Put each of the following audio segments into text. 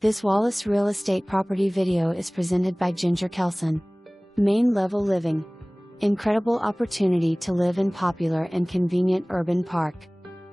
This Wallace real estate property video is presented by Jinger Kelson. Main level living. Incredible opportunity to live in popular and convenient urban park.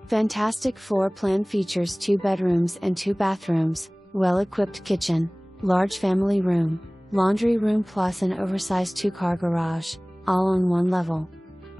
Fantastic floor plan features two bedrooms and two bathrooms, well equipped kitchen, large family room, laundry room plus an oversized two car garage, all on one level.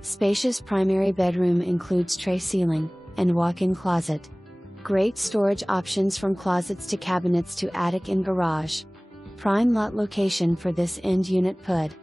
Spacious primary bedroom includes tray ceiling, and walk in closet. Great storage options from closets to cabinets to attic and garage. Prime lot location for this end unit PUD.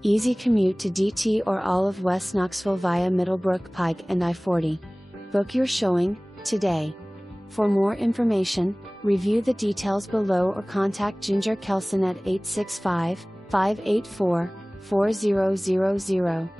Easy commute to DT or all of West Knoxville via Middlebrook Pike and I 40. Book your showing, today. For more information, review the details below or contact Jinger Kelson at 865 584 4000.